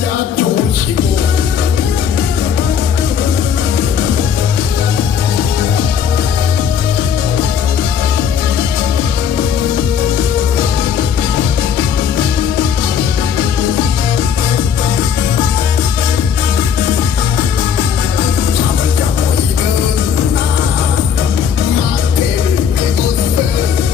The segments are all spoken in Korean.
जाता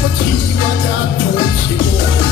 뭐 지지마다 도시고.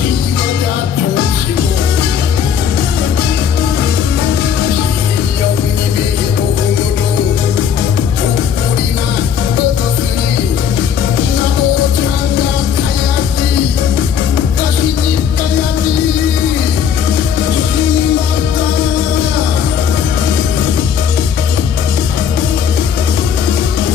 Keep your God.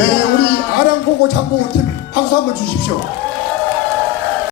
네, 우리 아랑보고 장보고 팀 박수 한번 주십시오.